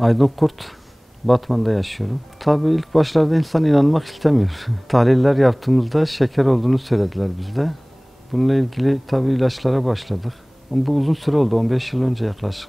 Aydın Kurt, Batman'da yaşıyorum. Tabii ilk başlarda insan inanmak istemiyor. Tahliller yaptığımızda şeker olduğunu söylediler bizde. Bununla ilgili tabii ilaçlara başladık. Ama bu uzun süre oldu, 15 yıl önce yaklaşık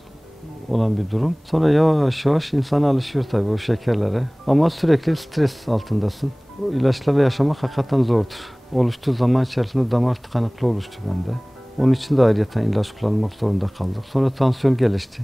olan bir durum. Sonra yavaş yavaş insan alışıyor tabii o şekerlere. Ama sürekli stres altındasın. O ilaçlarla yaşamak hakikaten zordur. Oluştuğu zaman içerisinde damar tıkanıklığı oluştu bende. Onun için de ayrıyeten ilaç kullanmak zorunda kaldık. Sonra tansiyon gelişti.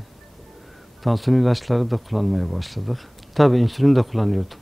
Tansiyon ilaçları da kullanmaya başladık. Tabii insülin de kullanıyordum.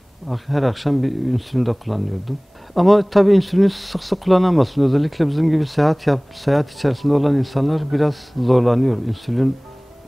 Her akşam bir insülin de kullanıyordum. Ama tabii insülini sık sık kullanamazsın. Özellikle bizim gibi seyahat yap, seyahat içerisinde olan insanlar biraz zorlanıyor. İnsülin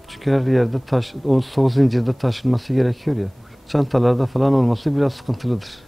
çünkü her yerde taş, o soğuk zincirde taşınması gerekiyor ya. Çantalarda falan olması biraz sıkıntılıdır.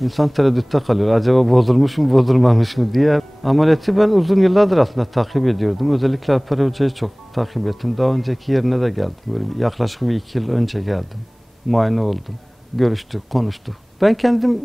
İnsan tereddütte kalıyor. Acaba bozulmuş mu, bozulmamış mı diye. Ameliyatı ben uzun yıllardır aslında takip ediyordum. Özellikle Alper Hoca'yı çok takip ettim. Daha önceki yerine de geldim. Böyle yaklaşık bir iki yıl önce geldim. Muayene oldum. Görüştük, konuştuk. Ben kendim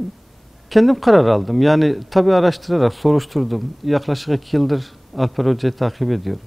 kendim karar aldım. Yani tabii araştırarak, soruşturdum. Yaklaşık iki yıldır Alper Hoca'yı takip ediyorum.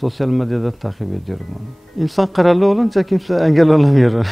Sosyal medyadan takip ediyorum onu. İnsan kararlı olunca kimse engel olamıyor.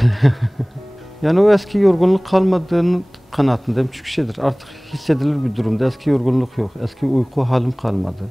yani o eski yorgunluk kalmadığını kanaatindeyim. Çünkü şeydir artık hissedilir bir durumda. Eski yorgunluk yok. Eski uyku halim kalmadı.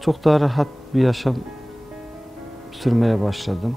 Çok daha rahat bir yaşam sürmeye başladım.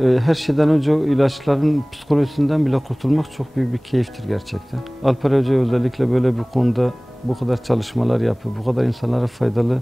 Ee, Her şeyden önce ilaçların psikolojisinden bile kurtulmak çok büyük bir keyiftir gerçekten. Alper Hoca özellikle böyle bir konuda bu kadar çalışmalar yapıyor, bu kadar insanlara faydalı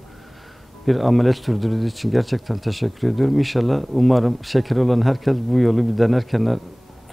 bir ameliyat sürdürdüğü için gerçekten teşekkür ediyorum. İnşallah umarım şekeri olan herkes bu yolu bir denerken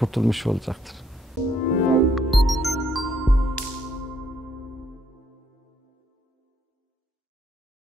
kurtulmuş olacaktır.